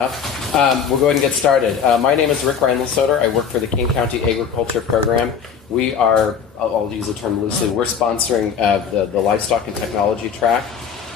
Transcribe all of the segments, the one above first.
Um, we'll go ahead and get started. Uh, my name is Rick Reinelsoder. I work for the King County Agriculture Program. We are, I'll, I'll use the term loosely, we're sponsoring uh, the, the livestock and technology track.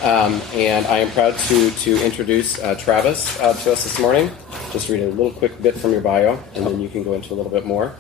Um, and I am proud to, to introduce uh, Travis uh, to us this morning. Just read a little quick bit from your bio, and then you can go into a little bit more.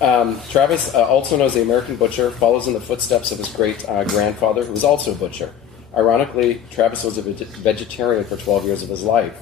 Um, Travis, uh, also known as the American Butcher, follows in the footsteps of his great uh, grandfather, who was also a butcher. Ironically, Travis was a veg- vegetarian for 12 years of his life.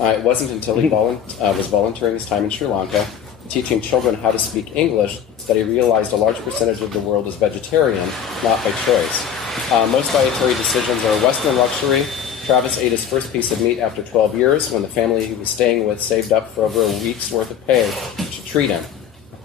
Uh, it wasn't until he volu- uh, was volunteering his time in Sri Lanka, teaching children how to speak English, that he realized a large percentage of the world is vegetarian, not by choice. Uh, most dietary decisions are a Western luxury. Travis ate his first piece of meat after 12 years when the family he was staying with saved up for over a week's worth of pay to treat him.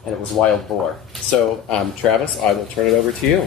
And it was wild boar. So, um, Travis, I will turn it over to you.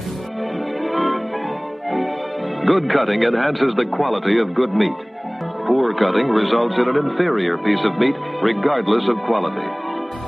Good cutting enhances the quality of good meat. Poor cutting results in an inferior piece of meat, regardless of quality.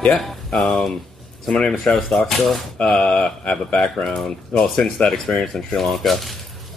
Yeah. Um, so my name is Travis Stockstill. Uh, I have a background, well, since that experience in Sri Lanka,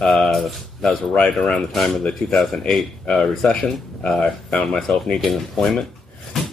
uh, that was right around the time of the 2008 uh, recession. I found myself needing employment.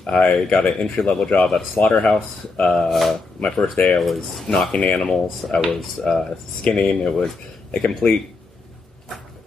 I got an entry level job at a slaughterhouse. Uh, my first day, I was knocking animals. I was uh, skinning. It was a complete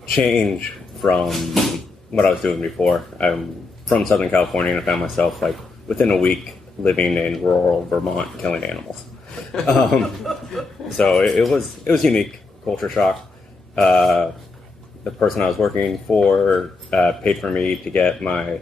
change from what I was doing before. I'm from Southern California, and I found myself like within a week living in rural Vermont, killing animals. Um, so it, it was it was unique culture shock. Uh, the person I was working for uh, paid for me to get my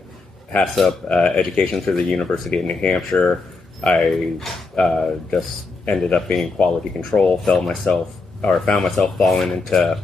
HACCP uh, education through the University of New Hampshire. I uh, just ended up being quality control. Felt myself or found myself falling into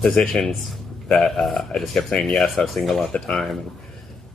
positions that uh, I just kept saying yes. I was single at the time, and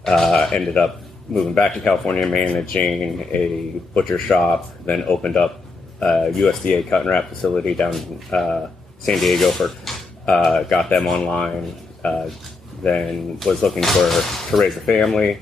uh, ended up moving back to California, managing a butcher shop. Then opened up a USDA cut and wrap facility down in uh, San Diego for uh, got them online. Uh, then was looking for to raise a family.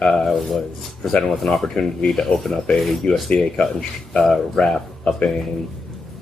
Uh, was presented with an opportunity to open up a USDA cut and wrap up in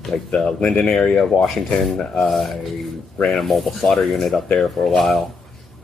like the Lynden area of Washington. I ran a mobile slaughter unit up there for a while.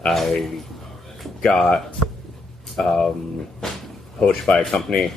I got um, poached by a company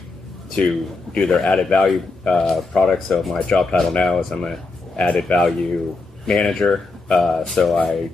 to do their added value uh, products. So my job title now is I'm an added value manager. Uh, so I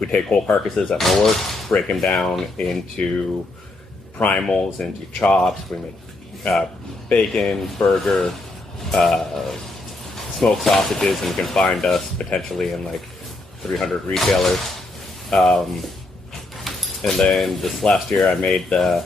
we take whole carcasses at my work, break them down into primals, into chops. We make uh, bacon, burger, uh, smoked sausages, and can find us potentially in like 300 retailers. Um, and then this last year, I made the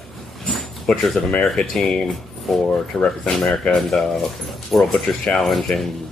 Butchers of America team for to represent America in the World Butchers Challenge in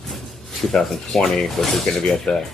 2020, which is going to be at the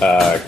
uh,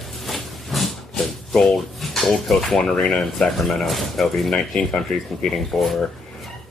the Gold Gold Coast One Arena in Sacramento. There'll be 19 countries competing for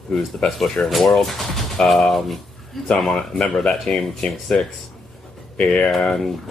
who's the best butcher in the world. Um, so I'm a member of that team, team six, and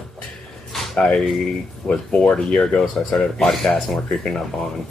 I was bored a year ago, so I started a podcast, and we're creeping up on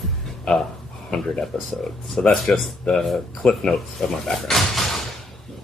uh, 100 episodes. So that's just the cliff notes of my background.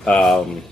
Um,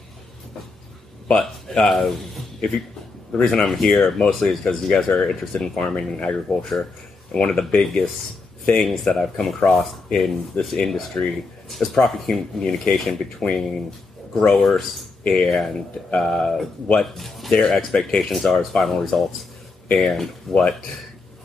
but uh, if you, the reason I'm here mostly is because you guys are interested in farming and agriculture, and one of the biggest things that I've come across in this industry is proper communication between growers and uh, what their expectations are as final results and what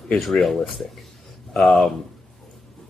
is realistic. Um,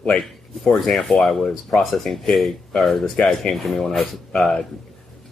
like, for example, I was processing pig, or this guy came to me when I was uh,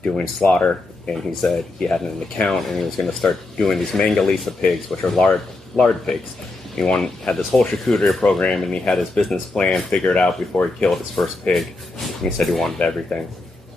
doing slaughter, and he said he had an account and he was going to start doing these Mangalitsa pigs, which are lard, lard pigs. He wanted, had this whole charcuterie program, and he had his business plan figured out before he killed his first pig. He said he wanted everything.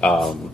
Um,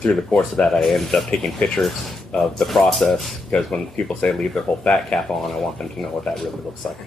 through the course of that, I ended up taking pictures of the process because when people say leave their whole fat cap on, I want them to know what that really looks like.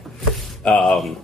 Um,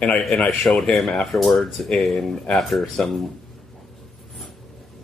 and I and I showed him afterwards, and after some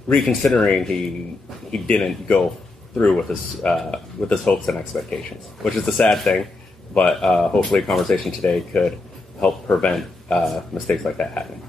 reconsidering, he he didn't go through with his uh, with his hopes and expectations, which is the sad thing. But uh, hopefully, a conversation today could help prevent uh, mistakes like that happening.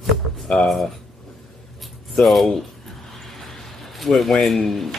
Uh, so when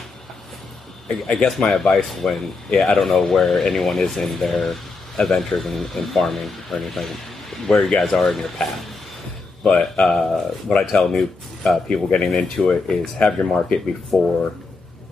I guess my advice when yeah I don't know where anyone is in their adventures in, in farming or anything where you guys are in your path But uh, what I tell new uh, people getting into it is have your market before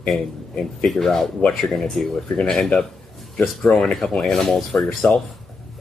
and and figure out what you're going to do. If you're going to end up just growing a couple of animals for yourself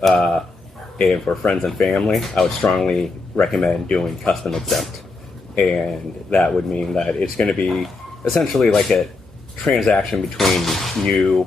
uh, and for friends and family, I would strongly recommend doing custom exempt. And that would mean that it's going to be essentially like a transaction between you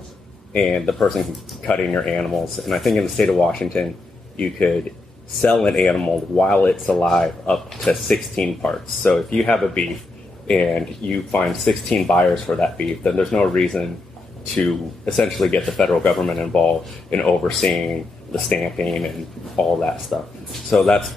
and the person cutting your animals. And I think in the state of Washington, you could sell an animal while it's alive up to 16 parts. So if you have a beef and you find 16 buyers for that beef, then there's no reason to essentially get the federal government involved in overseeing the stamping and all that stuff. So that's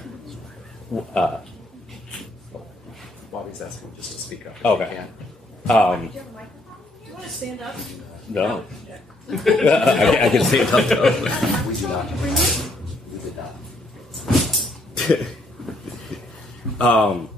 uh, Bobby's asking just to speak up. Okay. You can. um, Do you want to stand up? no. I, I can see it. We do not. We did not. um,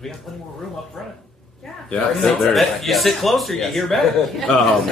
We got plenty more room up front. Yeah. yeah, So so there- That- you sit closer, Yes. you hear better. um, Come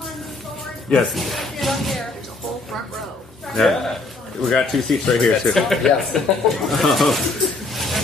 on, move forward. yes, There's a whole front row. yeah. we got two seats right here too. Yes. There's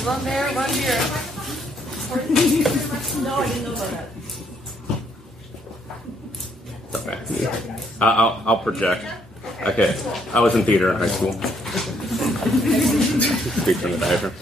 one there, one here. I didn't know about that. Okay. I- I'll, I'll project. Okay, I was in theater in high school. From the diaphragm.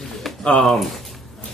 Um,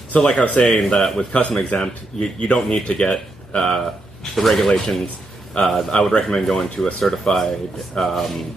so, like I was saying, that with custom exempt, you, you don't need to get uh, the regulations. Uh, I would recommend going to a certified um,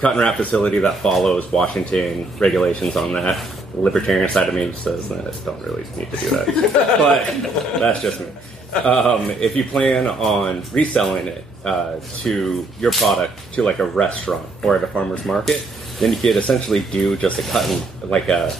cut and wrap facility that follows Washington regulations on that. The libertarian side of me says that I don't really need to do that, but that's just me. Um, if you plan on reselling it uh, to your product to like a restaurant or at a farmer's market, then you could essentially do just a cut and like a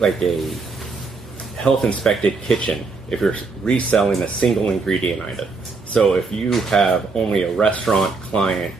like a health inspected kitchen if you're reselling a single ingredient item. So if you have only a restaurant client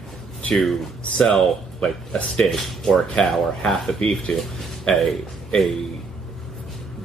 to sell like a steak or a cow or half a beef to, a a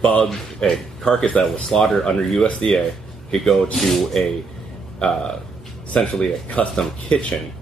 bug, a carcass that was slaughtered under USDA could go to a uh, essentially a custom kitchen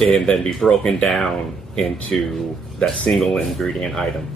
and then be broken down into that single ingredient item.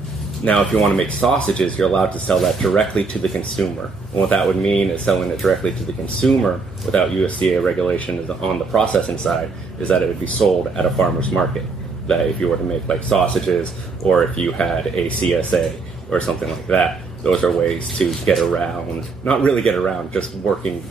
Now, if you want to make sausages, you're allowed to sell that directly to the consumer. And what that would mean is selling it directly to the consumer without USDA regulation on the processing side, is that it would be sold at a farmer's market. That if you were to make like sausages or if you had a CSA or something like that, those are ways to get around, not really get around, just working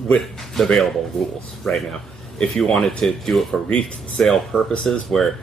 with the available rules right now. If you wanted to do it for resale purposes, where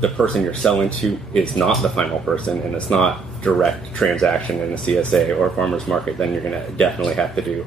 the person you're selling to is not the final person and it's not direct transaction in a CSA or a farmer's market, then you're going to definitely have to do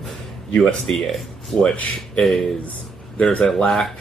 USDA, which is there's a lack.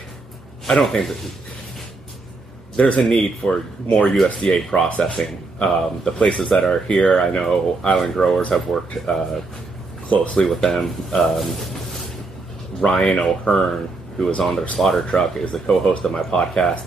I don't think that there's a need for more USDA processing. Um, the places that are here, I know Island Growers have worked uh, closely with them. Um, Ryan O'Hearn, who is on their slaughter truck, is the co-host of my podcast,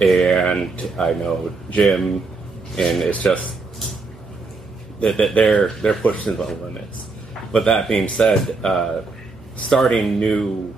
and I know Jim, and it's just that they're they're pushed to the limits. But that being said, uh, starting new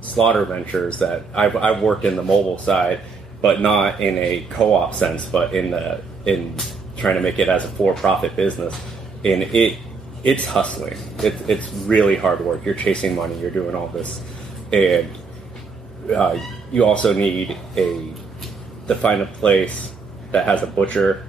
slaughter ventures that I've, I've worked in the mobile side, but not in a co-op sense, but in the in trying to make it as a for-profit business, and it it's hustling. It, it's really hard work. You're chasing money. You're doing all this, and uh, you also need a to find a place that has a butcher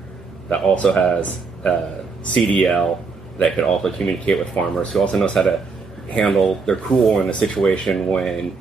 that also has uh, CDL that could also communicate with farmers who also knows how to handle. They're cool in a situation when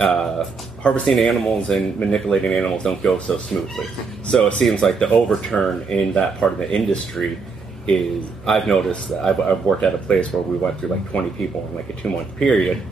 uh, harvesting animals and manipulating animals don't go so smoothly. So it seems like the overturn in that part of the industry is. I've noticed that I've, I've worked at a place where we went through like 20 people in like a two month period,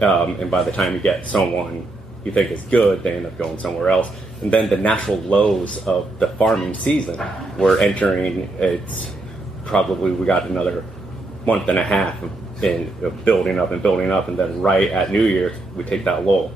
um, and by the time you get someone you think is good, they end up going somewhere else. And then the natural lows of the farming season, we're entering. It's probably we got another month and a half in of building up and building up, and then right at New Year's we take that lull,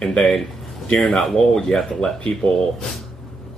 and then during that lull you have to let people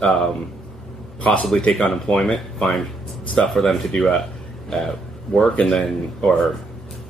um, possibly take unemployment, find stuff for them to do at, at work, and then or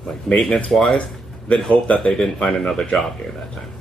like maintenance wise, then hope that they didn't find another job during that time.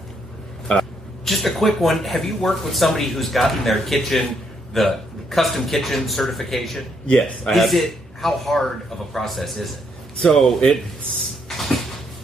Uh, just a quick one. Have you worked with somebody who's gotten their kitchen, the custom kitchen certification? Yes, I Is have. it how hard of a process is it? So it's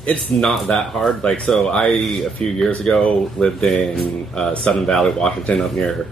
it's not that hard. Like so, I a few years ago lived in uh, Sudden Valley, Washington, up near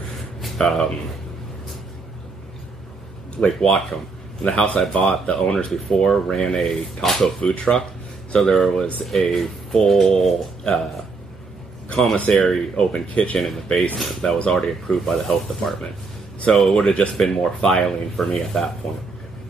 um, Lake Whatcom. And the house I bought, the owners before ran a taco food truck, so there was a full uh, commissary open kitchen in the basement that was already approved by the health department. So it would have just been more filing for me at that point.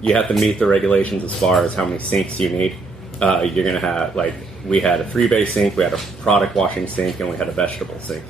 You have to meet the regulations as far as how many sinks you need. Uh, you're going to have, like, we had a three bay sink, we had a product washing sink, and we had a vegetable sink.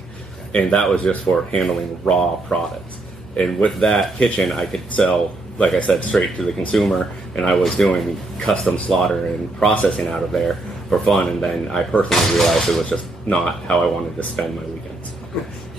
And that was just for handling raw products. And with that kitchen, I could sell, like I said, straight to the consumer. And I was doing custom slaughter and processing out of there for fun. And then I personally realized it was just not how I wanted to spend my weekends.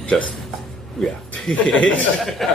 Just, yeah.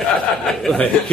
Like,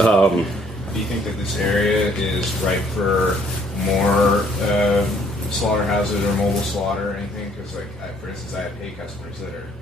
Do you think that this area is ripe for more uh, slaughterhouses or mobile slaughter or anything? Because, like, I, for instance, I have hay customers that are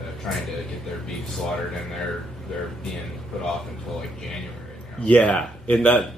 uh, trying to get their beef slaughtered, and they're they're being put off until like January. Now. Yeah, in that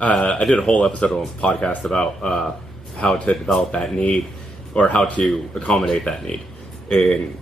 uh, I did a whole episode of a podcast about uh, how to develop that need or how to accommodate that need, and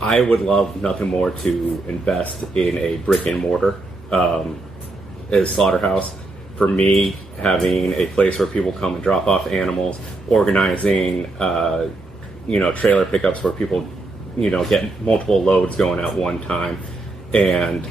I would love nothing more to invest in a brick and mortar um, as slaughterhouse. For me, having a place where people come and drop off animals, organizing, uh, you know, trailer pickups where people, you know, get multiple loads going at one time, and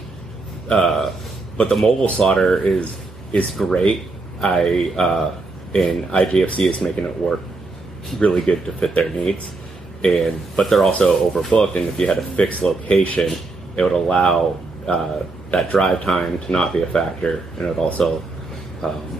uh, but the mobile slaughter is is great. I uh, and IGFC is making it work really good to fit their needs, and but they're also overbooked. And if you had a fixed location, it would allow uh, that drive time to not be a factor, and it would also um,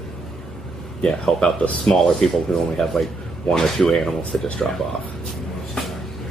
yeah help out the smaller people who only have like one or two animals to just drop off.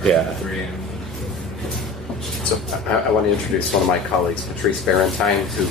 Yeah. Three animals. So I, I want to introduce one of my colleagues, Patrice Barentine, who,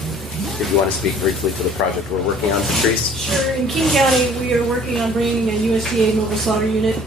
if you want to speak briefly to the project we're working on, Patrice. Sure. In King County, we are working on bringing a USDA mobile slaughter unit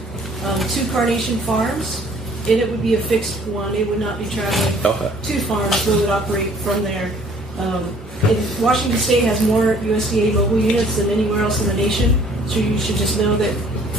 um, to Carnation Farms. And it would be a fixed one. It would not be traveling Okay. to farms. We would operate from there. Um, and Washington State has more USDA mobile units than anywhere else in the nation. So you should just know that,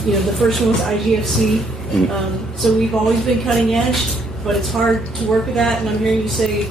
you know, the first one was IGFC. Um, so we've always been cutting edge, but it's hard to work with that. And I'm hearing you say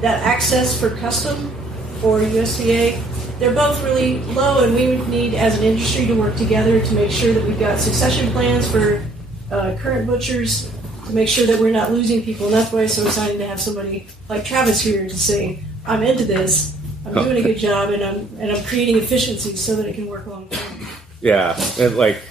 that access for custom for USDA, they're both really low, and we would need, as an industry, to work together to make sure that we've got succession plans for uh, current butchers make sure that we're not losing people. And that's why it's so exciting to have somebody like Travis here to say, "I'm into this. I'm doing a good job, and I'm and I'm creating efficiencies so that it can work long term." Yeah, and like,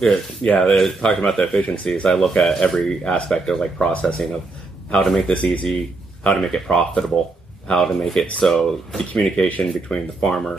yeah, the- talking about the efficiencies, I look at every aspect of like processing of how to make this easy, how to make it profitable, how to make it so the communication between the farmer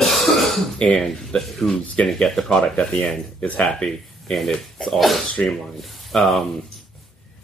and the, who's going to get the product at the end is happy and it's all streamlined. Um,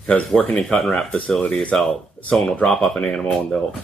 because working in cut and wrap facilities, I'll someone will drop off an animal and they'll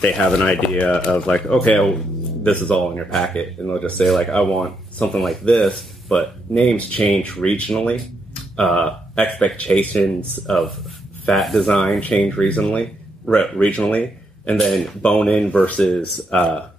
they have an idea of like, okay, this is all in your packet, and they'll just say like, I want something like this, but names change regionally, uh, expectations of fat design change regionally, re- regionally, and then bone in versus uh,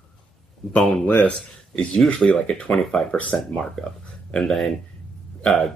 boneless is usually like a twenty five percent markup, and then uh,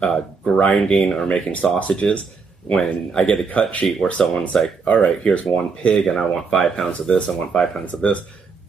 uh, grinding or making sausages, when I get a cut sheet where someone's like, all right, here's one pig and I want five pounds of this, I want five pounds of this,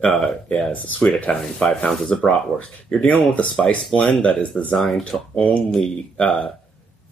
uh, as a sweet Italian, five pounds as a bratwurst. You're dealing with a spice blend that is designed to only uh,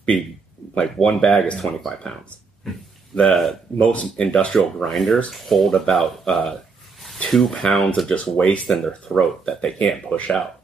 be like one bag is 25 pounds. The most industrial grinders hold about uh, two pounds of just waste in their throat that they can't push out.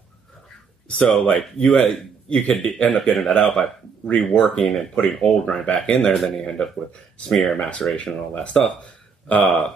So like you had, you could end up getting that out by reworking and putting old grind back in there. Then you end up with smear, maceration, and all that stuff. Uh,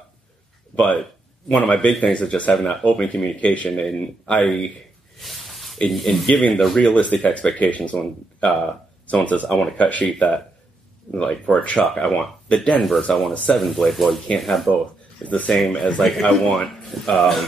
but one of my big things is just having that open communication, and I, in, in giving the realistic expectations when uh, someone says, "I want a cut sheet that." Like for a chuck, I want the Denvers. I want a seven blade. Well, you can't have both. It's the same as like I want um,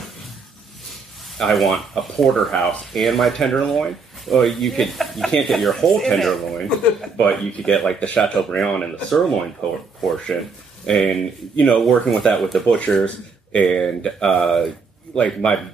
I want a porterhouse and my tenderloin. Well, you could you can't get your whole tenderloin, but you could get like the Chateaubriand and the sirloin por- portion, and you know working with that with the butchers and uh, like my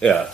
yeah,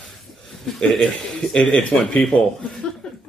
it, it, it, it's when people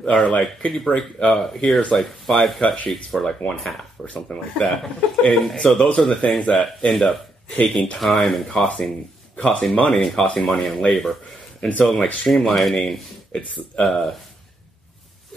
are like, could you break? Uh, here's like five cut sheets for like one half or something like that, and so those are the things that end up taking time and costing costing money and costing money and labor, and so in like streamlining, it's uh,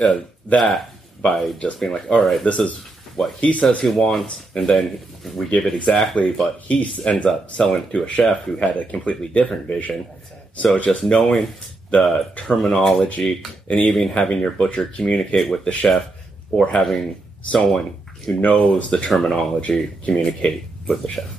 uh, that by just being like, all right, this is what he says he wants, and then we give it exactly, but he ends up selling it to a chef who had a completely different vision. So just knowing the terminology and even having your butcher communicate with the chef or having someone who knows the terminology communicate with the chef.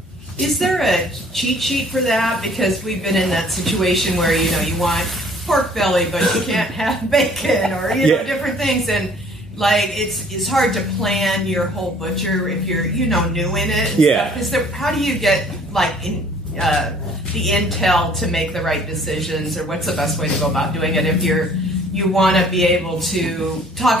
Is there a cheat sheet for that? Because we've been in that situation where you know you want pork belly, but you can't have bacon or you know Yeah. different things, and like it's it's hard to plan your whole butcher if you're you know new in it. Yeah. stuff. Is there? How do you get like in uh, the intel to make the right decisions, or what's the best way to go about doing it if you're you want to be able to talk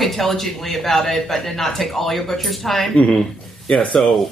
intelligently about it, but then not take all your butcher's time? Yeah, so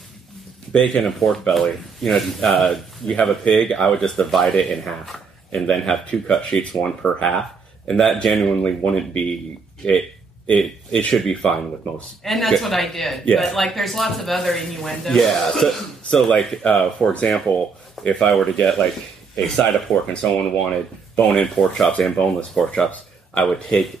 bacon and pork belly. You know, uh, you have a pig. I would just divide it in half, and then have two cut sheets, one per half, and that genuinely wouldn't be it. It it should be fine with most. And that's what I did. Yeah. But like, there's lots of other innuendos. Yeah. So, so like, uh, for example, if I were to get like a side of pork and someone wanted bone-in pork chops and boneless pork chops, I would take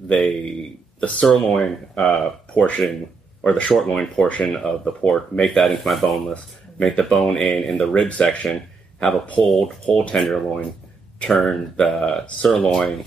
the the sirloin uh, portion or the short loin portion of the pork, make that into my boneless, make the bone in in the rib section, have a pulled whole tenderloin, turn the sirloin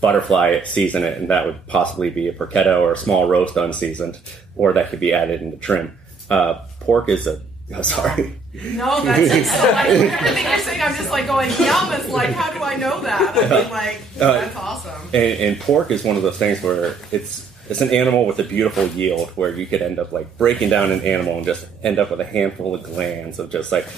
butterfly it, season it, and that would possibly be a porchetta or a small roast unseasoned, or that could be added into trim. Uh, pork is a oh, sorry. No, that's it. So like, everything you're saying, I'm just like going, yum. It's like, how do I know that? I mean, like, Uh, that's awesome. And, and pork is one of those things where it's it's an animal with a beautiful yield where you could end up like breaking down an animal and just end up with a handful of glands of just like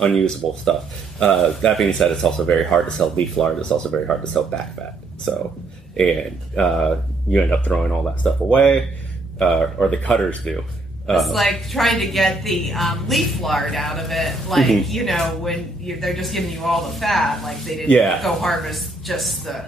unusable stuff. Uh, that being said, it's also very hard to sell beef lard. It's also very hard to sell back fat. So, and uh, you end up throwing all that stuff away, uh, or the cutters do. It's Uh, like trying to get the um, leaf lard out of it. Like, Mhm. you know, when you they're just giving you all the fat, like they didn't Yeah. go harvest just the.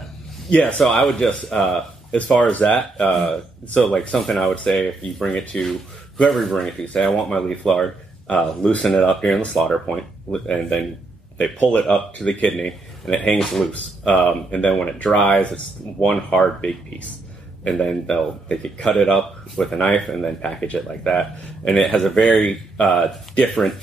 Yeah, so I would just, uh, as far as that, uh, so like something I would say if you bring it to whoever you bring it to, say I want my leaf lard, uh, loosen it up here in the slaughter point, and then they pull it up to the kidney and it hangs loose. Um, and then when it dries, it's one hard big piece. And then they'll they could cut it up with a knife and then package it like that. And it has a very uh, different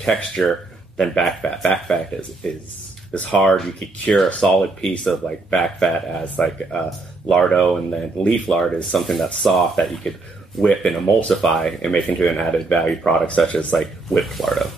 texture than back fat. Back fat is is is hard. You could cure a solid piece of like back fat as like uh, lardo, and then leaf lard is something that's soft that you could whip and emulsify and make into an added value product, such as like whipped lardo,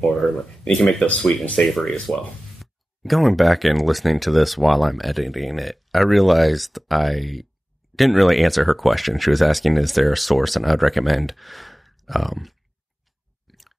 or you can make those sweet and savory as well. Going back and listening to this while I'm editing it, I realized I didn't really answer her question. She was asking, "Is there a source?" And I'd recommend um,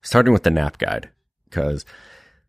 starting with the NAMP guide because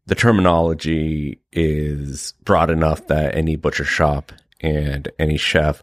the terminology is broad enough that any butcher shop and any chef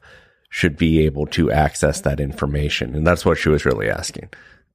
should be able to access that information, and that's what she was really asking.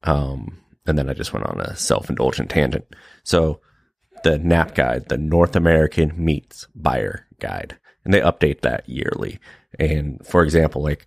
Um, and then I just went on a self-indulgent tangent. So the NAMP guide, the North American Meats Buyer Guide, and they update that yearly. And for example, like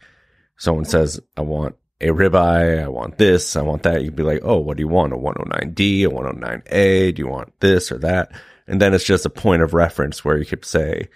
someone says, I want a ribeye, I want this, I want that. You'd be like, oh, what do you want? A 109D, a 109A? Do you want this or that? And then it's just a point of reference where you could say,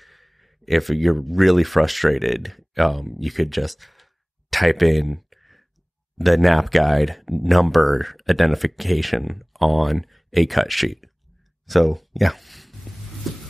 if you're really frustrated, um, you could just type in the NAMP guide number identification on a cut sheet. So yeah,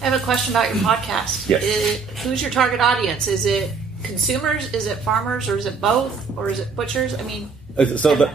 I have a question about your podcast. Yes. Is- who's your target audience? Is it consumers? Is it farmers? Or is it both? Or is it butchers? I mean, So the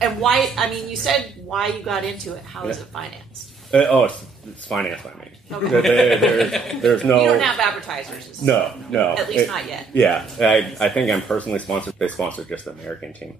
and why? I mean, you said why you got into it. How is Yeah. it financed? uh, oh, it's, it's financed by me. Okay. There- there- there- there's no You don't have advertisers. No, no. At least It- not yet. Yeah, I, I think I'm personally sponsored. They sponsor just the American team.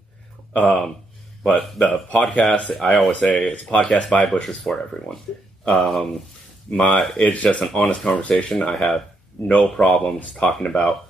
Um, but the podcast, I always say, it's a podcast by Bushes for everyone. Um, my, it's just an honest conversation I have no problems talking about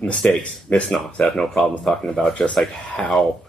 mistakes, miss. I have no problems talking about just like how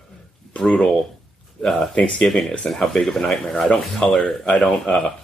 brutal uh, Thanksgiving is and how big of a nightmare. I don't color. I don't. Uh,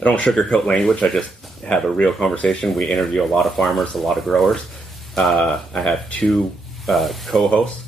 I don't sugarcoat language. I just have a real conversation. We interview a lot of farmers, a lot of growers. Uh, I have two uh, co-hosts.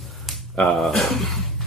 Uh,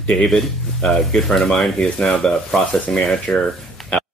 David, a good friend of mine, he is now the processing manager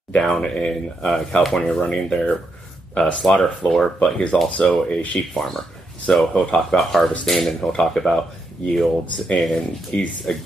down in uh, California, running their uh, slaughter floor. But he's also a sheep farmer, so he'll talk about harvesting and he'll talk about yields. And he's a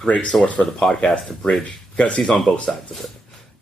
great source for the podcast to bridge because he's on both sides of it.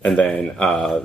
And then uh,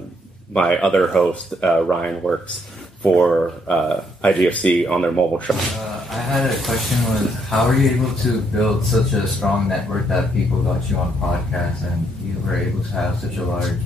my other host, uh, Ryan, works for uh, IGFC on their mobile shop. Uh, I had a question was how are you able to build such a strong network that people got you on podcasts and you were able to have such a large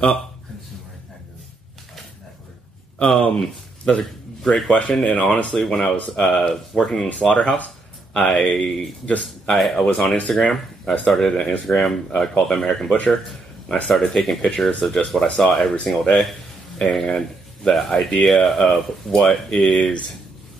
uh, Uh, consumer kind of uh, network? Um, that's a great question. And honestly, when I was uh, working in the slaughterhouse, I just I, I was on Instagram. I started an Instagram uh, called the American Butcher. I started taking pictures of just what I saw every single day, and the idea of what is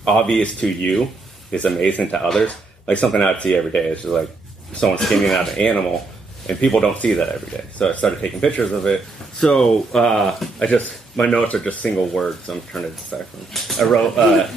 obvious to you is amazing to others. Like something I'd see every day. is just like someone skinning out an animal, and people don't see that every day. So I started taking pictures of it. So uh, I just my notes are just single words. I'm trying to decipher them. I wrote uh,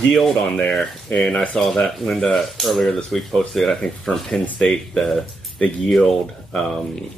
yield on there, and I saw that Linda earlier this week posted. I think from Penn State the the yield. Um,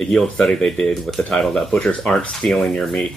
a yield study they did with the title that butchers aren't stealing your meat,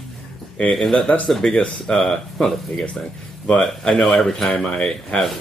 and, and that, that's the biggest, uh, not the biggest thing, but I know every time I have,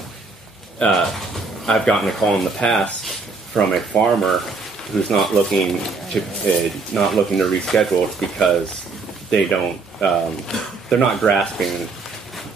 uh, I've gotten a call in the past from a farmer who's not looking to, uh, not looking to reschedule because they don't, um, they're not grasping.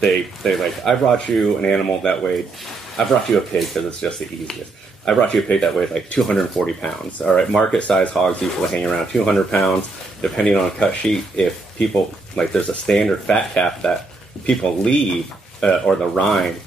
They they like I brought you an animal that weighed, I brought you a pig because it's just the easiest. I brought you a pig that weighed like 240 pounds. All right, market size hogs usually hang around 200 pounds, depending on cut sheet. If people like, there's a standard fat cap that people leave uh, or the rind,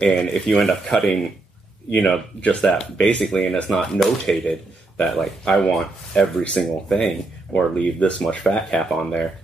and if you end up cutting, you know, just that basically, and it's not notated that like I want every single thing or leave this much fat cap on there.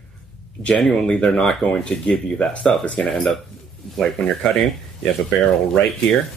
Genuinely, they're not going to give you that stuff. It's going to end up like when you're cutting, you have a barrel right here.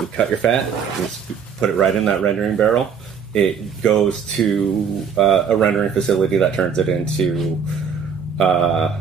You cut your fat, you put it right in that rendering barrel. It goes to uh, a rendering facility that turns it into uh,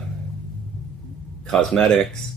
cosmetics,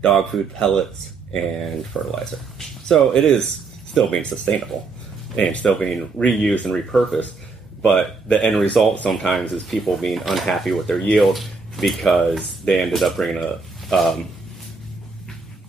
dog food pellets, and fertilizer. So it is still being sustainable and still being reused and repurposed. But the end result sometimes is people being unhappy with their yield because they ended up bringing a um,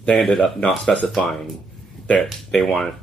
they ended up not specifying that they wanted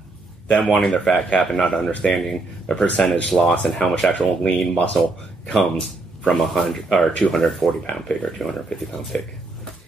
them wanting their fat cap and not understanding the percentage loss and how much actual lean muscle comes from a hundred or 240 pound pig or 250 pound pig.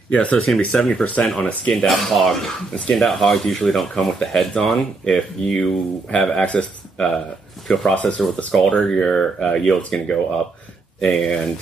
Yeah, so it's going to be 70% on a skinned out hog. And skinned out hogs usually don't come with the heads on. If you have access uh, to a processor with a scalder, your uh, yield's going to go up. And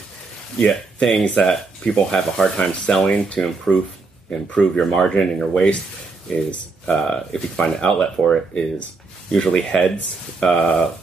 yeah, things that people have a hard time selling to improve improve your margin and your waste is uh, if you can find an outlet for it is usually heads. Uh,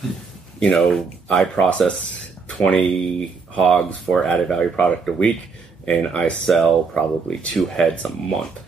you know, I process 20 hogs for added value product a week, and I sell probably two heads a month.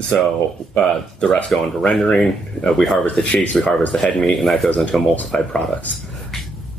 So uh, the rest go into rendering. Uh, we harvest the cheeks, we harvest the head meat, and that goes into emulsified products.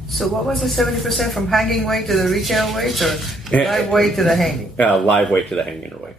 So what was the seventy percent from hanging weight to the retail weight, or live weight to the hanging? Uh, live weight to the hanging weight.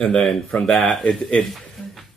And then from that, it, it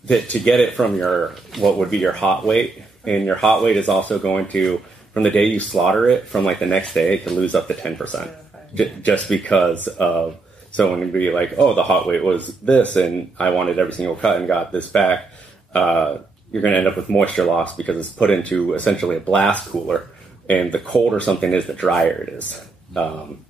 that to get it from your what would be your hot weight, and your hot weight is also going to from the day you slaughter it, from like the next day, it can lose up to ten percent, J- just because of. So when you be like, oh, the hot weight was this, and I wanted every single cut and got this back, uh, you're going to end up with moisture loss because it's put into essentially a blast cooler, and the colder something is, the drier it is. Um,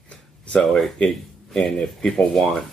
so it, it and if people want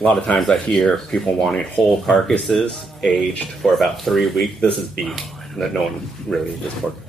a lot of times I hear people wanting whole carcasses aged for about three weeks. This is beef that no one really just worked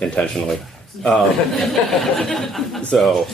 intentionally. Um, so,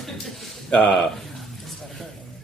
uh,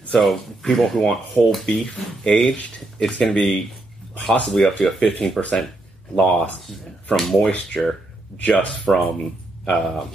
so people who want whole beef aged, it's going to be possibly up to a fifteen percent loss from moisture just from um,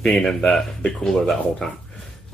being in the the cooler that whole time.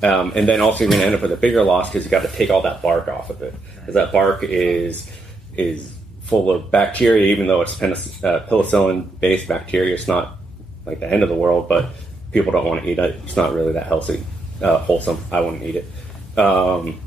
Um, and then also you're going to end up with a bigger loss because you got to take all that bark off of it because that bark is is full of bacteria. Even though it's penis, uh, penicillin based bacteria, it's not like the end of the world. But people don't want to eat it. It's not really that healthy, uh, wholesome. I wouldn't eat it. Um,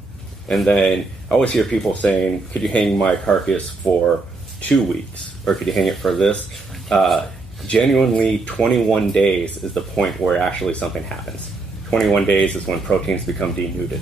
and then I always hear people saying, "Could you hang my carcass for two weeks, or could you hang it for this?" Uh, genuinely, 21 days is the point where actually something happens. 21 days is when proteins become denuded.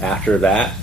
After that,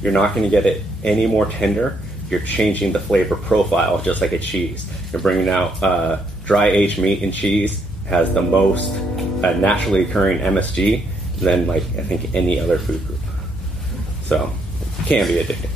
you're not going to get it any more tender. You're changing the flavor profile, just like a cheese. You're bringing out uh, dry aged meat and cheese has the most uh, naturally occurring MSG than like I think any other food group. So it can be addicting.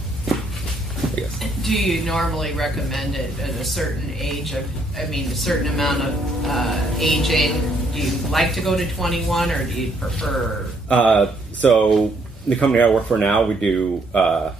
Do you normally recommend it at a certain age of, I mean, a certain amount of uh, aging? Do you like to go to 21 or do you prefer? Uh, so the company I work for now, we do uh,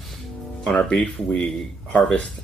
on our beef, we harvest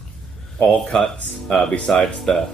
all cuts uh, besides the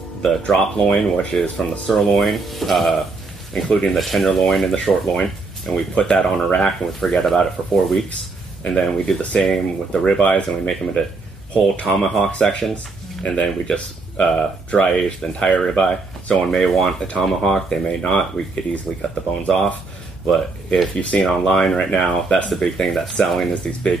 the drop loin, which is from the sirloin, uh, including the tenderloin and the short loin, and we put that on a rack and we forget about it for four weeks, and then we do the same with the ribeyes and we make them into whole tomahawk sections, and then we just uh, dry age the entire ribeye. Someone may want a tomahawk, they may not. We could easily cut the bones off. But if you've seen online right now, that's the big thing that's selling is these big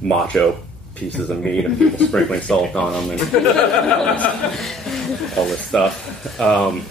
macho pieces of meat and people sprinkling salt on them and all this stuff. Um,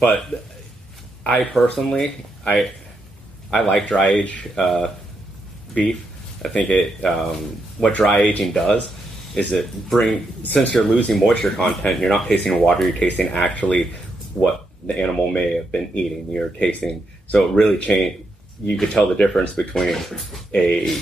but I personally, I I like dry age uh, beef. I think it um, what dry aging does is it bring since you're losing moisture content, you're not tasting water, you're tasting actually what the animal may have been eating. You're tasting so it really changed. You could tell the difference between a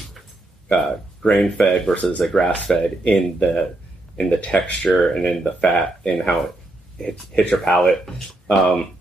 uh, grain fed versus a grass fed in the in the texture and in the fat and how it hits, hits your palate. Um,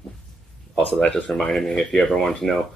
also, that just reminded me if you ever want to know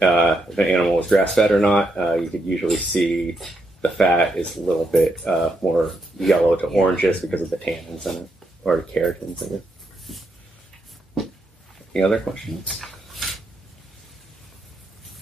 uh, if an animal is grass fed or not, uh, you could usually see the fat is a little bit uh, more yellow to oranges because of the tannins in it or the keratins in it. Any other questions?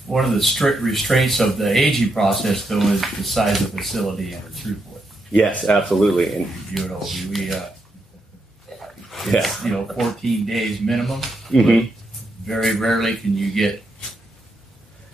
One of the strict restraints of the aging process, though, is the size of the facility and the throughput. Yes, absolutely. And You know, we, uh, yeah, you know, 14 days minimum. Mhm. Very rarely can you get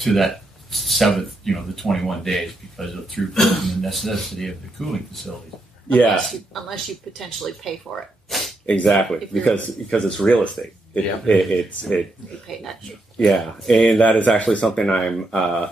to that seventh, you know, the 21 days because of throughput and the necessity of the cooling facilities. yeah, Unless you, unless you potentially pay for it. exactly. Because because it's real estate. It, Yeah. it, it's it You pay extra. Yeah, and that is actually something I'm uh,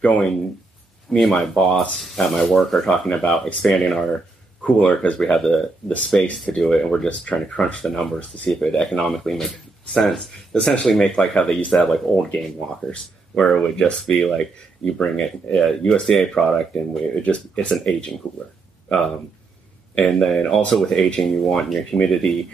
going. Me and my boss at my work are talking about expanding our cooler because we have the the space to do it, and we're just trying to crunch the numbers to see if it economically makes sense. Essentially, make like how they used to have like old game lockers, where it would just be like you bring a, a USDA product, and we, it just it's an aging cooler. Um, and then also with aging, you want your humidity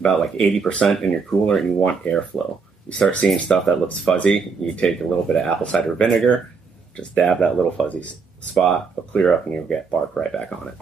about like 80% in your cooler and you want airflow. You start seeing stuff that looks fuzzy. You take a little bit of apple cider vinegar, just dab that little fuzzy spot, it'll clear up and you'll get bark right back on it.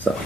So,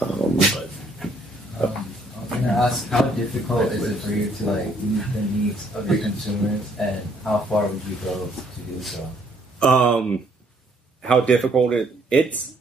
um, Um, I was gonna ask, how difficult is it for you to like meet the needs of your consumers, and how far would you go to do so? um, how difficult it it's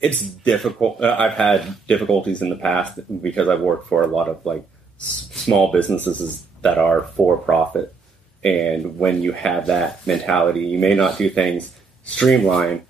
it's difficult. Uh, I've had difficulties in the past because I've worked for a lot of like small businesses that are for profit, and when you have that mentality, you may not do things streamlined.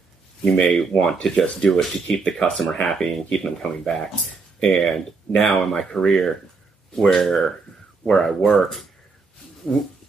You may want to just do it to keep the customer happy and keep them coming back. And now in my career, where where I work,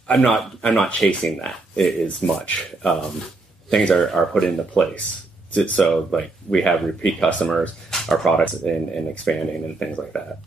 I'm not I'm not chasing that as much. Um, things are, are put into place. So, like we have repeat customers, our products and, and expanding and things like that.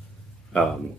Um,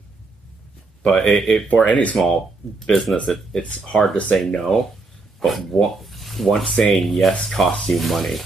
but it, it, for any small business, it, it's hard to say no. But once saying yes costs you money,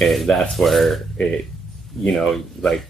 and that's where it, you know, like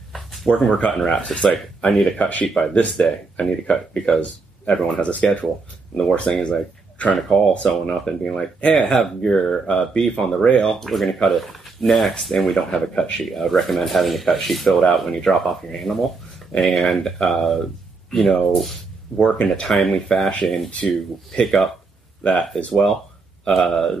working for cutting wraps. It's like I need a cut sheet by this day. I need to cut because everyone has a schedule. And the worst thing is like trying to call someone up and being like, "Hey, I have your uh, beef on the rail. We're going to cut it next," and we don't have a cut sheet. I would recommend having a cut sheet filled out when you drop off your animal, and uh, you know, work in a timely fashion to pick up that as well. Uh,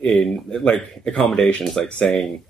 in like accommodations, like saying,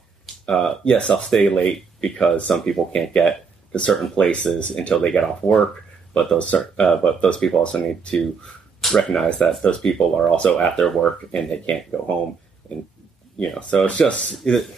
uh, "Yes, I'll stay late because some people can't get to certain places until they get off work." But those uh, but those people also need to recognize that those people are also at their work and they can't go home. And you know, so it's just. It,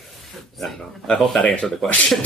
I don't know. I hope that answered the question.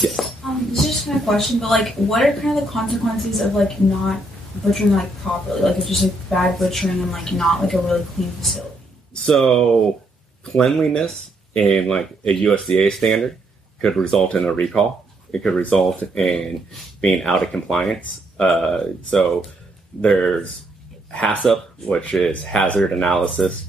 yes. Um, this is just kind of question, but like, what are kind of the consequences of like not butchering like properly? Like, if just like bad butchering and like not like a really clean facility. So cleanliness in like a USDA standard could result in a recall. It could result in being out of compliance. Uh, so there's HACCP, which is hazard analysis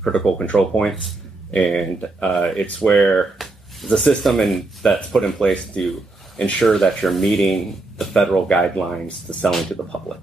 critical control points, and uh, it's where the system that's put in place to ensure that you're meeting the federal guidelines to selling to the public.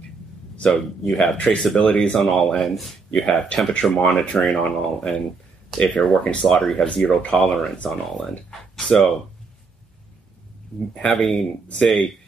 So you have traceabilities on all ends, you have temperature monitoring on all ends. If you're working slaughter, you have zero tolerance on all end. So having, say,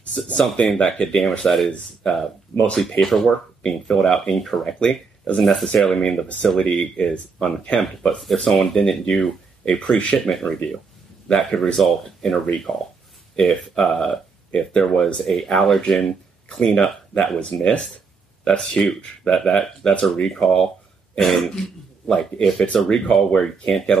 something that could damage that is uh, mostly paperwork being filled out incorrectly doesn't necessarily mean the facility is unkempt, but if someone didn't do a pre-shipment review, that could result in a recall. If uh, if there was a allergen cleanup that was missed, that's huge. That that that's a recall, and like if it's a recall where you can't get a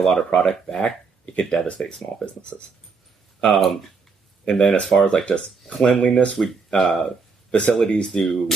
lot of product back, it could devastate small businesses. Um, and then as far as like just cleanliness, we uh, facilities do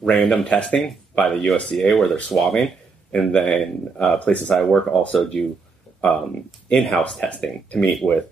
random testing by the USDA where they're swabbing, and then uh, places I work also do um, in-house testing to meet with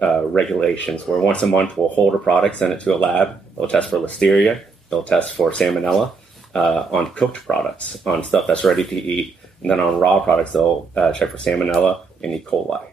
uh, regulations. Where once a month we'll hold a product, send it to a lab, they'll test for listeria, they'll test for salmonella uh, on cooked products, on stuff that's ready to eat, and then on raw products they'll uh, check for salmonella and E. coli.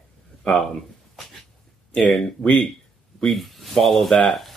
Um, and we we follow that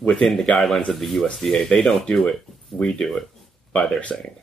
within the guidelines of the USDA. They don't do it; we do it by their saying.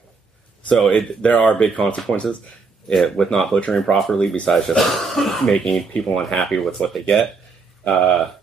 So it, there are big consequences eh, with not butchering properly, besides just making people unhappy with what they get. Uh,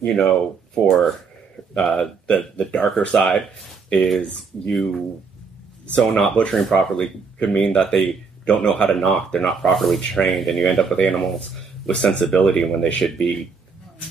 you know, for uh, the the darker side is you so not butchering properly could mean that they don't know how to knock. They're not properly trained, and you end up with animals with sensibility when they should be.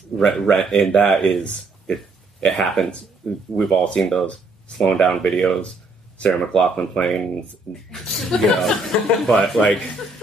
Re- re- and that is it. It happens. We've all seen those slowing down videos. Sarah McLachlan playing, you know, but like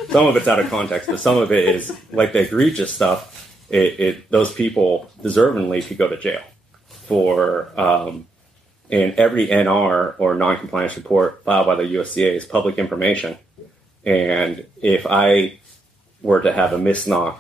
some of it's out of context, but some of it is like the egregious stuff. It, it those people deservingly could go to jail for um, and every NR or non-compliance report filed by the USDA is public information. And if I were to have a misknock,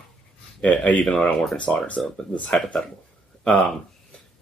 eh, even though I don't work in slaughter, so this is hypothetical, um,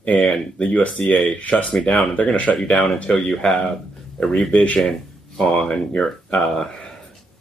and the USDA shuts me down, and they're going to shut you down until you have a revision on your uh,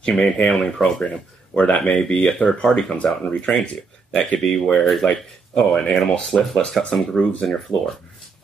humane handling program, where that may be a third party comes out and retrains you. That could be where, like, oh, an animal slipped, let's cut some grooves in your floor.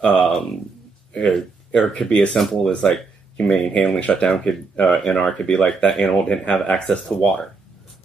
Um, it, or it could be as simple as like humane handling shutdown could uh, NR could be like that animal didn't have access to water,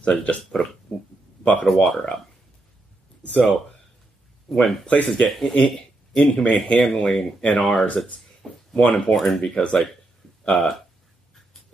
so you just put a bucket of water out. So when places get in, inhumane handling NRs, it's one important because like uh,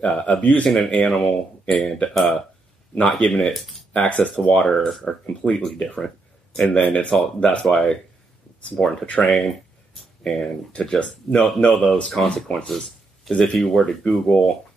uh, abusing an animal and uh, not giving it access to water are completely different. And then it's all that's why it's important to train and to just know know those consequences. Because if you were to Google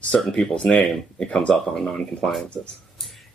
certain people's name, it comes up on non-compliances.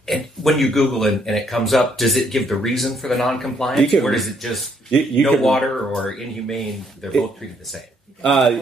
And when you Google it and it comes up, does it give the reason for the non-compliance, could- or does it just you- you no could- water or inhumane? They're both treated the same. Uh,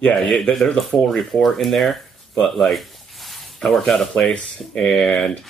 yeah, yeah, there's a full report in there, but like, I worked at a place and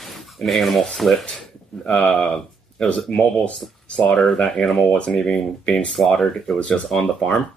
an animal slipped. Uh, it was mobile slaughter. That animal wasn't even being slaughtered. It was just on the farm,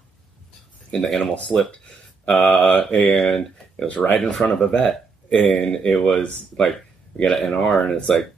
and the animal slipped, uh, and it was right in front of a vet, and it was like we got an NR, and it's like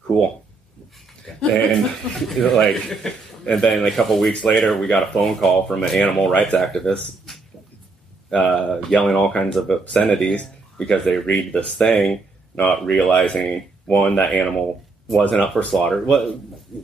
cool, and like, and then a couple weeks later, we got a phone call from an animal rights activist uh, yelling all kinds of obscenities because they read this thing, not realizing one that animal wasn't up for slaughter. What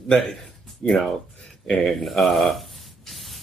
that you know, and uh,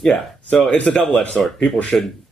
yeah, so it's a double edged sword. People should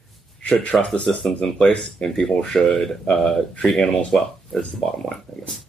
should trust the systems in place, and people should uh, treat animals well. Is the bottom line, I guess.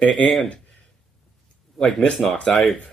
A- And like misknocks, I've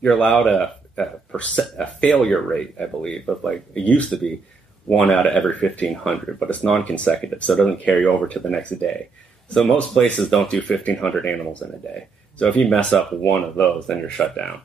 you're allowed a a, percent, a failure rate, I believe, of like it used to be one out of every fifteen hundred, but it's non-consecutive, so it doesn't carry over to the next day. So most places don't do fifteen hundred animals in a day. So if you mess up one of those, then you're shut down.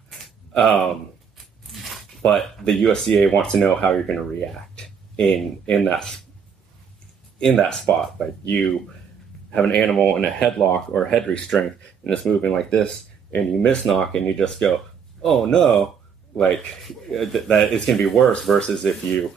Um, but the USDA wants to know how you're going to react in in that in that spot. Like you have an animal in a headlock or head restraint and it's moving like this, and you misknock and you just go, "Oh no!" Like uh, th- that, it's going to be worse. Versus if you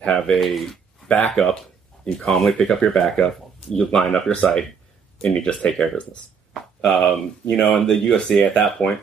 have a backup, you calmly pick up your backup, you line up your site, and you just take care of business. Um, you know, and the USDA at that point,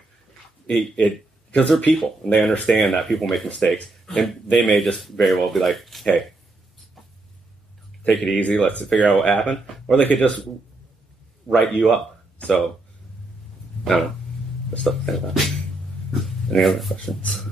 it, it because they're people and they understand that people make mistakes, and they may just very well be like, "Hey, take it easy. Let's figure out what happened," or they could just write you up. So, I don't know. Just stuff think about. Any other questions?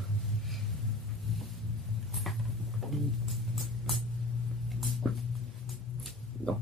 No.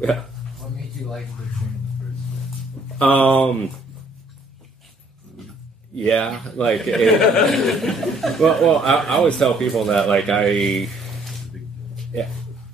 yeah. What made you like butchering in the first place? Um. Yeah, like it, well, well, I, I always tell people that like I, yeah,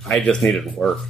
I just needed work,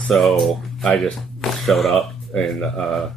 so I just showed up and uh,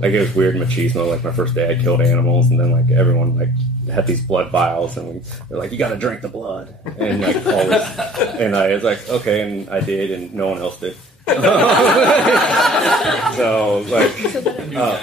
like it was weird machismo. Like my first day, I killed animals, and then like everyone like had these blood vials, and we, they're like, "You got to drink the blood," and like all this, and I was like, "Okay," and I did, and no one else did. so like, uh,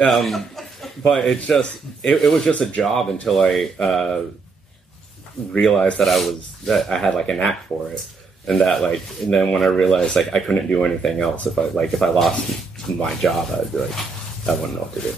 um, but it's just it, it was just a job until I uh, realized that I was that I had like an act for it, and that like and then when I realized like I couldn't do anything else if I like if I lost my job I'd be like I wouldn't know what to do.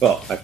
Well, I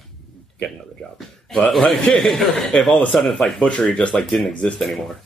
get another job, but like if all of a sudden it's like butchery just like didn't exist anymore,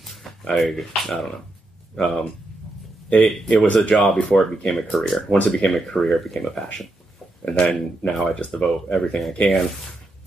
I I don't know. Um, it, it was a job before it became a career. Once it became a career, it became a passion. And then now I just devote everything I can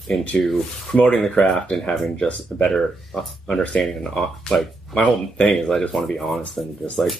into promoting the craft and having just a better uh, understanding. And uh, like my whole thing is, I just want to be honest and just like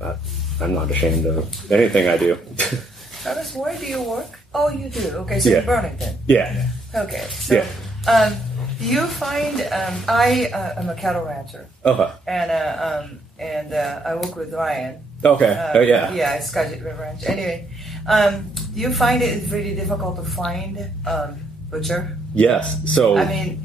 uh, I'm not ashamed of anything I do. Travis, where do you work? Oh, you do. Okay, so Yeah. in Burlington. yeah, Okay, so yeah. um, do you find um, I uh, am a cattle rancher, Okay. and uh, um, and uh, I work with Ryan. Okay. Uh, Oh, yeah. Yeah, it's Skagit River Ranch. Anyway, um, do you find it is really difficult to find um, butcher? Yes. So I mean,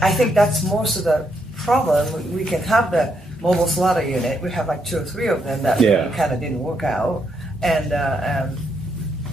I think that's most of the problem. We- We can have the mobile slaughter unit. We have like two or three of them that Yeah. kind of didn't work out, and uh, um,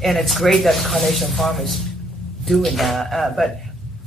and it's great that Carnation Farm is doing that. Uh, but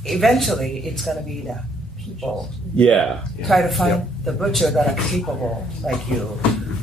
eventually, it's going to be the people yeah. try to find the butcher that are capable like you.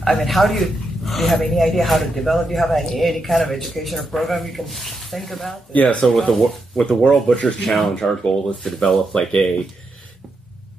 I mean, how do you? Do you have any idea how to develop? Do you have any, any kind of educational program you can think about? Yeah, so with the with the World Butchers Challenge, our goal is to develop like a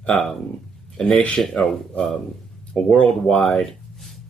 um, a nation, a, um, a worldwide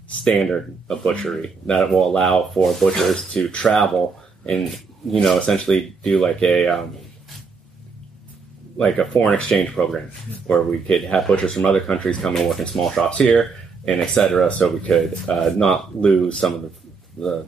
standard of butchery that will allow for butchers to travel and you know essentially do like a um, like a foreign exchange program where we could have butchers from other countries come and work in small shops here and etc. So we could uh, not lose some of the, the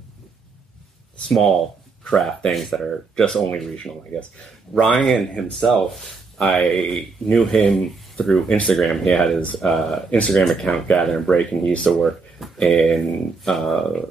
small craft things that are just only regional, I guess. Ryan himself, I knew him through Instagram. He had his uh, Instagram account, Gather and Break, and he used to work in uh,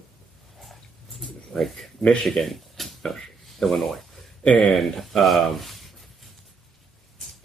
like Michigan, no, Illinois, and um,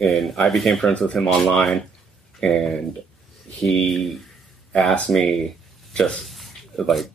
and I became friends with him online, and he asked me just like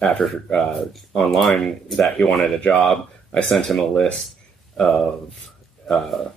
after uh, online that he wanted a job. I sent him a list of uh,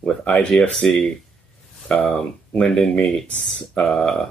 with IGFC, um, Lynden Meats, uh,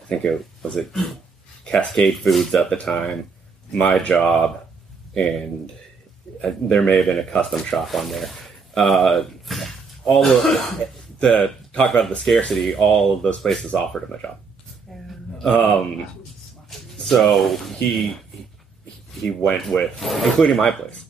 I think it was it Cascade Foods at the time, my job, and uh, there may have been a custom shop on there. Uh, all of the talk about the scarcity, all of those places offered him a job. Um, so he he went with, including my place,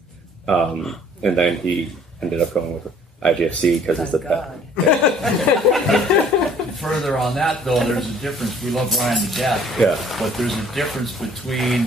um, and then he ended up going with IGFC because it's the best. Further on that, though, there's a difference. We love Ryan to death. Yeah. But there's a difference between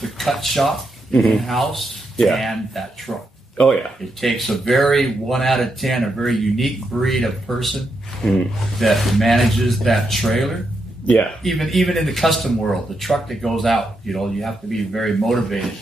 the cut shop Mhm. in house Yeah. and that truck. Oh yeah. It takes a very one out of ten, a very unique breed of person Mhm. that manages that trailer. Yeah. Even even in the custom world, the truck that goes out, you know, you have to be very motivated.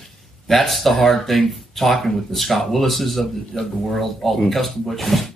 That's the hard thing. Talking with the Scott Willises of the of the world, all the custom butchers,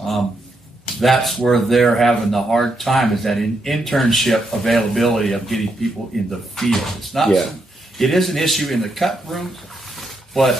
um, that's where they're having the hard time. Is that in internship availability of getting people in the field? It's not. Yeah. It is an issue in the cut rooms, but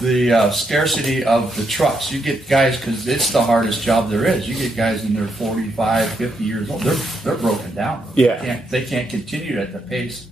the uh, scarcity of the trucks. You get guys because it's the hardest job there is. You get guys in their 45, 50 years old. They're they're broken down. Yeah. They can't, they can't continue at the pace.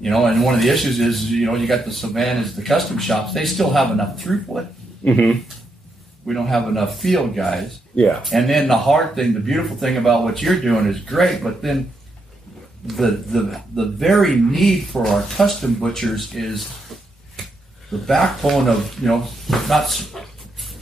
You know, and one of the issues is you know you got the Savannahs, the custom shops. They still have enough throughput. Mm-hmm. We don't have enough field guys. Yeah. And then the hard thing, the beautiful thing about what you're doing is great, but then the the the very need for our custom butchers is the backbone of you know not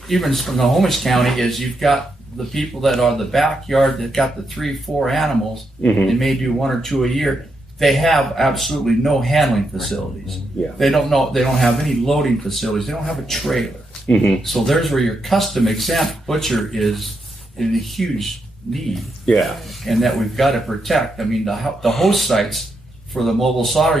even from the Snohomish County is you've got the people that are the backyard that got the three four animals Mhm. they may do one or two a year they have absolutely no handling facilities Yeah. they don't know they don't have any loading facilities they don't have a trailer Mm-hmm. so there's where your custom exempt butcher is in a huge need Yeah. and that we've got to protect. I mean, the, the host sites for the mobile slaughter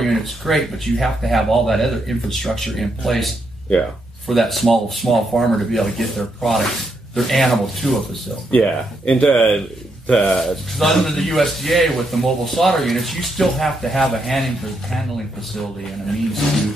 units great, but you have to have all that other infrastructure in place Yeah. for that small small farmer to be able to get their product, their animal to a facility. Yeah. And uh, the Because under the USDA with the mobile slaughter units, you still have to have a handling, handling facility and a means to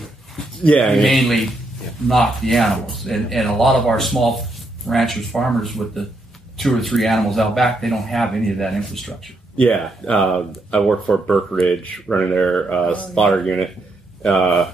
Yeah, I mean- mainly knock the animals. And, and a lot of our small ranchers, farmers with the two or three animals out back, they don't have any of that infrastructure. Yeah, um, I work for Burke Ridge, running their uh, slaughter unit, uh,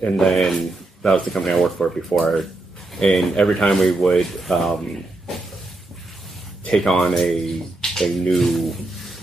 and then that was the company I worked for before. And every time we would um, take on a a new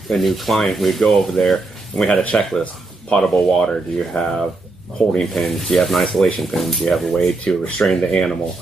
a new client, we'd go over there and we had a checklist: potable water. Do you have holding pins? Do you have an isolation pin? Do you have a way to restrain the animal?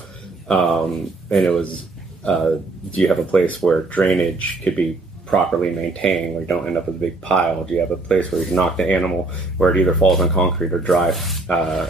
Um, and it was, uh, do you have a place where drainage could be properly maintained, where you don't end up with a big pile? Do you have a place where you can knock the animal where it either falls on concrete or dry, uh,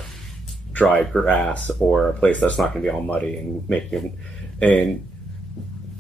dry grass, or a place that's not going to be all muddy and making, and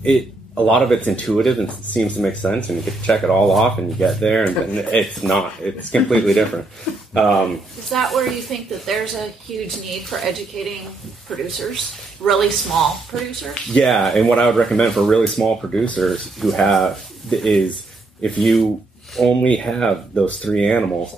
it. A lot of it's intuitive and seems to make sense, and you can check it all off, and you get there, and then it's not. It's completely different. Um, Is that where you think that there's a huge need for educating producers, really small producers? Yeah, and what I would recommend for really small producers who have is if you only have those three animals,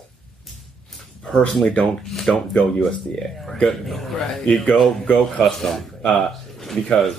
personally don't don't go USDA. Go, Right. You go go custom uh, because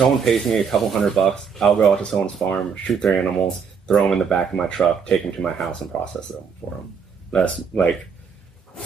someone pays me a couple hundred bucks. I'll go out to someone's farm, shoot their animals, throw them in the back of my truck, take them to my house, and process them for them. That's like,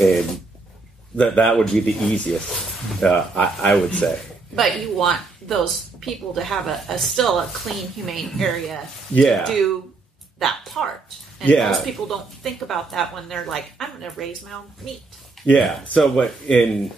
and that that would be the easiest. Uh, I, I would say. But you want those people to have a, a still a clean, humane area Yeah. to do that part. And Yeah. most people don't think about that when they're like, I'm going to raise my own meat. Yeah. So what in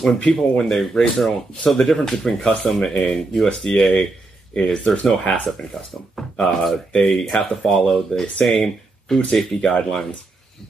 when people when they raise their own so the difference between custom and USDA is there's no HACCP in custom. Uh, they have to follow the same food safety guidelines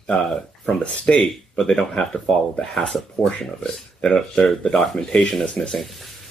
uh, from the state, but they don't have to follow the HACCP portion of it. The documentation is missing.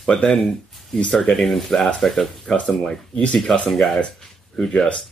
But then you start getting into the aspect of custom, like you see custom guys who just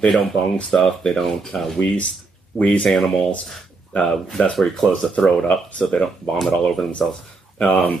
they don't bung stuff, they don't uh, wheeze wheeze animals. Uh, that's where you close the throat up so they don't vomit all over themselves. Um,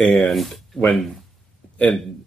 and when and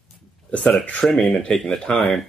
instead of trimming and taking the time,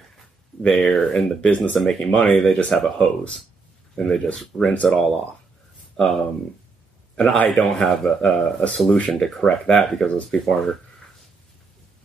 they're in the business of making money. They just have a hose and they just rinse it all off. Um, and I don't have a, a, solution to correct that because those people are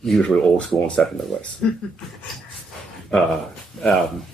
usually old school and set in their ways. uh, um,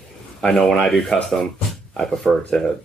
I know when I do custom, I prefer to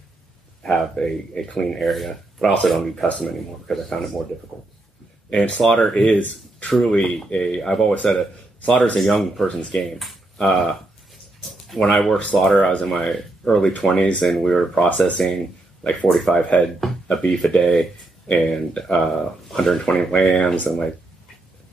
have a, a clean area, but I also don't do custom anymore because I found it more difficult. And slaughter is truly a, I've always said it, slaughter is a young person's game. Uh, when I worked slaughter, I was in my early 20s and we were processing like 45 head of beef a day and uh, 120 lambs and like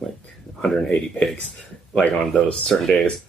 like 180 pigs, like on those certain days.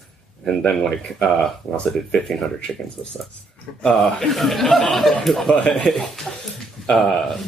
And then like uh, we also did 1,500 chickens, with sucks. Uh, but uh,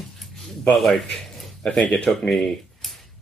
but like I think it took me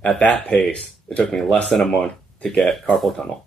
at that pace, it took me less than a month to get carpal tunnel.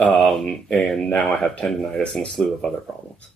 Um, and now I have tendonitis and a slew of other problems.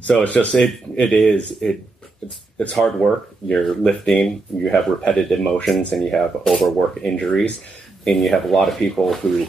So it's just it it is it it's it's hard work. You're lifting, you have repetitive motions, and you have overwork injuries, and you have a lot of people who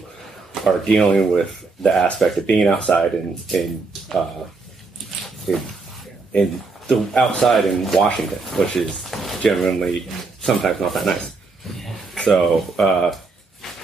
are dealing with the aspect of being outside and in uh, in, in the outside in Washington, which is genuinely sometimes not that nice. So uh,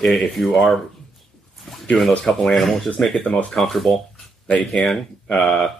if you are doing those couple animals, just make it the most comfortable that you can. Uh,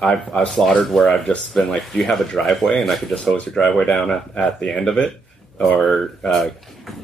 I've, I've slaughtered where I've just been like, do you have a driveway? And I could just hose your driveway down at, at the end of it. Or uh,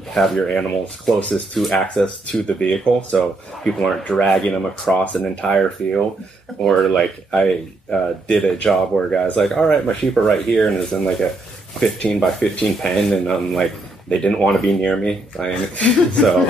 have your animals closest to access to the vehicle so people aren't dragging them across an entire field. Or like, I uh, did a job where a guy's like, all right, my sheep are right here, and it's in like a 15 by 15 pen, and I'm like, they didn't want to be near me. I- So,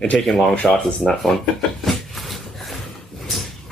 and taking long shots isn't that fun.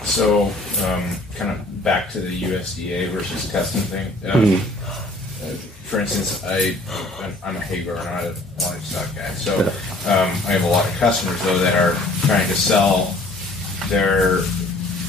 So, um, kind of back to the USDA versus custom thing. Um, Mhm. uh, for instance, I I'm- a hay grower, not a livestock guy. So um, I have a lot of customers though that are trying to sell their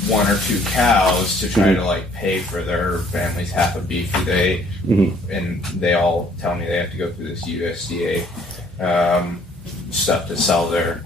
one or two cows to try Mhm. to like pay for their family's half a beef a day, Mhm. and they all tell me they have to go through this USDA um, stuff to sell their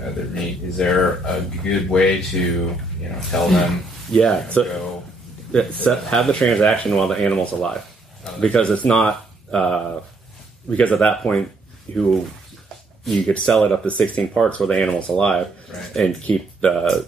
uh, their meat. Is there a good way to you know tell them? Yeah. So go, Yeah, set, have the transaction while the animal's alive, because it's not uh, because at that point you you could sell it up to sixteen parts where the animal's alive Right. and keep the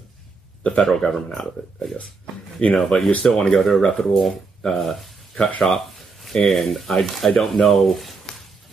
the federal government out of it. I guess you know, but you still want to go to a reputable uh, cut shop, and I I don't know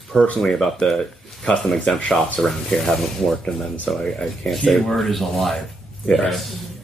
personally about the custom exempt shops around here. I haven't worked in them, so I, I can't say. The keyword is alive. Yeah,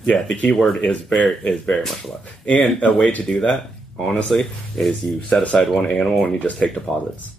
yeah. The keyword is very is very much alive. And a way to do that, honestly, is you set aside one animal and you just take deposits,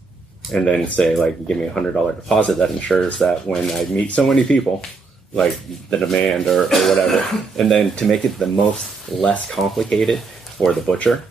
and then say like, give me a hundred dollar deposit that ensures that when I meet so many people, like the demand or, or whatever, and then to make it the most less complicated for the butcher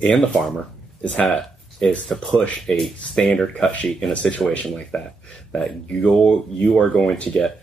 and the farmer is ha is to push a standard cut sheet in a situation like that. That you you are going to get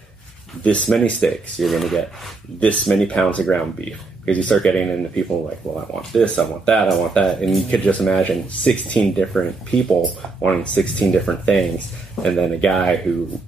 this many steaks, you're going to get this many pounds of ground beef. Because you start getting into people like, well, I want this, I want that, I want that, and you could just imagine 16 different people wanting 16 different things, and then a guy who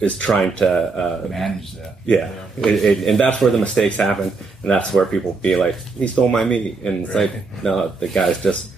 is trying to uh, manage that. Yeah, It, it, and that's where the mistakes happen, and that's where people be like, "He stole my meat," and it's like, no, the guy's just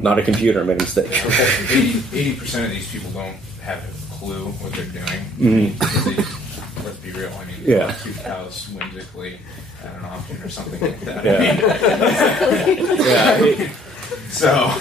not a computer, made a mistake. Eighty percent of these people don't have a clue what they're doing. Mhm. They- Let's be real. I mean, Yeah. two cows whimsically at an auction or something like that. Yeah. yeah. So,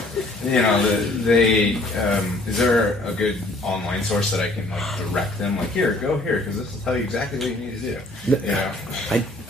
you know, the, they um, is there a good online source that I can like direct them? Like, here, go here, because this will tell you exactly what you need to do. You know,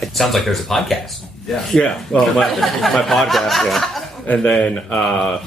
it sounds like there's a podcast. Yeah. Yeah. Well, my, my podcast. Yeah. And then uh,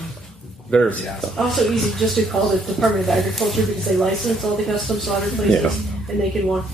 there's Also easy just to call the Department of Agriculture because they license all the custom slaughter places and they can walk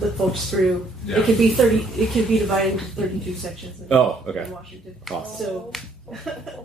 the folks through. Yeah. It could be thirty. It could be divided into thirty-two sections. In, Oh, okay. In Washington, Awesome. so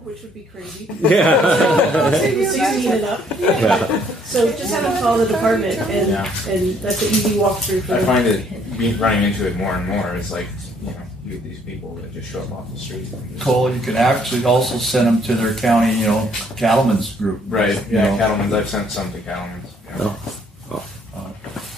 which would be crazy. Yeah. it's easy enough. Yeah. So just have them call the department and Yeah. and that's an easy walkthrough for I them. find it being, running into it more and more. It's like you know, you get these people that just show up off the street. and just- Cole, you could actually also send them to their county, you know, cattlemen's group. Right. you Yeah, know. cattlemen's. I've sent some to cattlemen's. Yeah. Oh. Oh.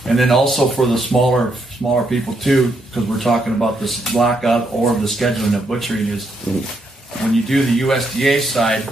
And then also for the smaller smaller people too, because we're talking about this blackout or the scheduling of butchering is when you do the USDA side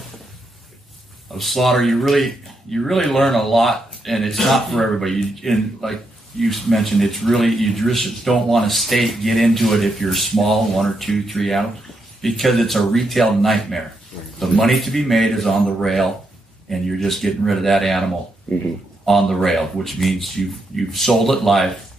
of slaughter, you really you really learn a lot, and it's not for everybody. You, and like you mentioned, it's really you just don't want to stay get into it if you're small, one or two, three out, because it's a retail nightmare. The money to be made is on the rail, and you're just getting rid of that animal mm-hmm. On the rail, which means you've you've sold it live,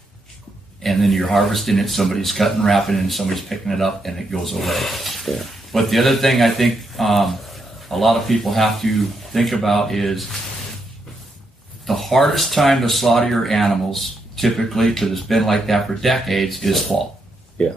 and then you're harvesting it, somebody's cutting, wrapping it, and somebody's picking it up, and it goes away. Yeah. But the other thing I think um, a lot of people have to think about is the hardest time to slaughter your animals, typically, because it's been like that for decades, is fall. Yeah.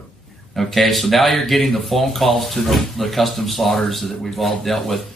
Okay, so now you're getting the phone calls to the, the custom slaughters that we've all dealt with,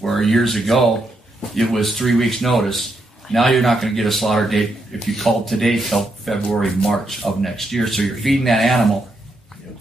where years ago it was three weeks' notice. Now you're not going to get a slaughter date if you called today till February, March of next year. So you're feeding that animal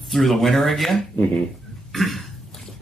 through the winter again. Mm-hmm.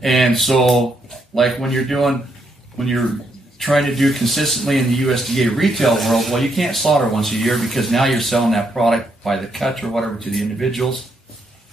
And so, like when you're doing, when you're trying to do consistently in the USDA retail world, well, you can't slaughter once a year because now you're selling that product by the cut or whatever to the individuals.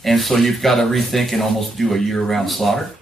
And so you've got to rethink and almost do a year-round slaughter.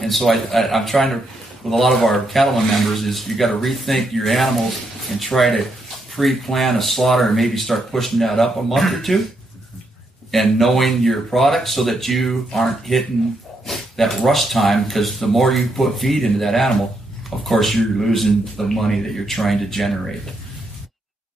And so I, I, I'm trying to, with a lot of our cattlemen members, is you've got to rethink your animals and try to pre-plan a slaughter and maybe start pushing that up a month or two, and knowing your product so that you aren't hitting that rush time. Because the more you put feed into that animal, of course, you're losing the money that you're trying to generate.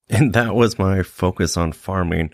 And that was my focus on farming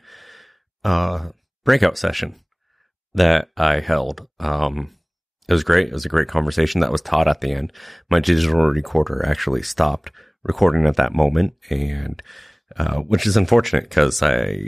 uh, breakout session that I held. Um, it was great. It was a great conversation that was taught at the end. My digital recorder actually stopped recording at that moment, and uh, which is unfortunate because I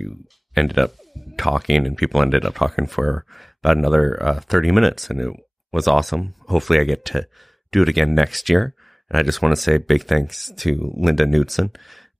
ended up talking and people ended up talking for about another uh, 30 minutes, and it was awesome. Hopefully, I get to do it again next year. And I just want to say big thanks to Linda Knudsen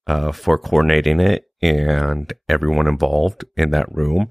uh, for coordinating it and everyone involved in that room.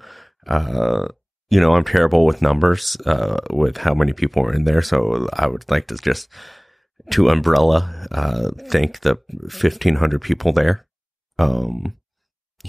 Uh, you know, I'm terrible with numbers, uh, with how many people were in there. So I would like to just, to umbrella, uh, thank the 1500 people there, um,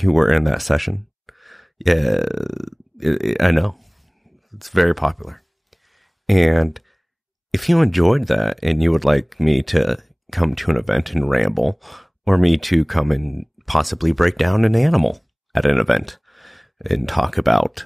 who were in that session. Yeah, it, it, I know it's very popular. And if you enjoyed that and you would like me to come to an event and ramble, or me to come and possibly break down an animal at an event and talk about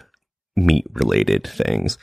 meat related things,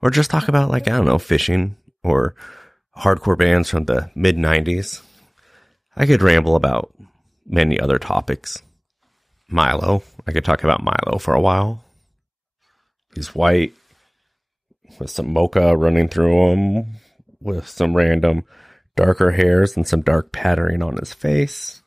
or just talk about, like, I don't know, fishing or hardcore bands from the mid 90s, I could ramble about many other topics. Milo, I could talk about Milo for a while. He's white with some mocha running through him, with some random darker hairs and some dark patterning on his face.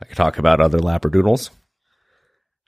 I could talk about other labradoodles.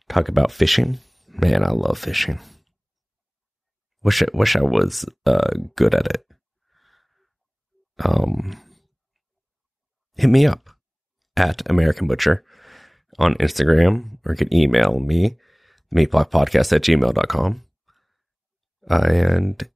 Talk about fishing. Man, I love fishing. Wish I wish I was uh, good at it. Um, hit me up at American Butcher on Instagram, or you can email me, meatblockpodcast at gmail.com. Uh, and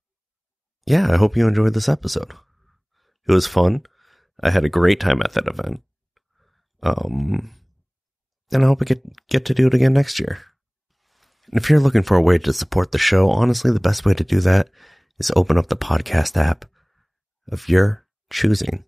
yeah, I hope you enjoyed this episode. It was fun. I had a great time at that event. Um, and I hope I get get to do it again next year. And if you're looking for a way to support the show, honestly, the best way to do that is open up the podcast app of your choosing,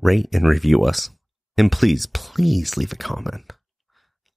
rate and review us, and please, please leave a comment.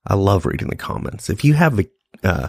I love reading the comments. If you have a uh,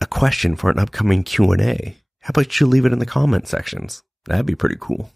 a question for an upcoming Q and A, how about you leave it in the comment sections? That'd be pretty cool.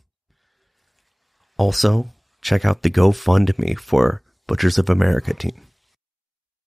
Also, check out the GoFundMe for Butchers of America team.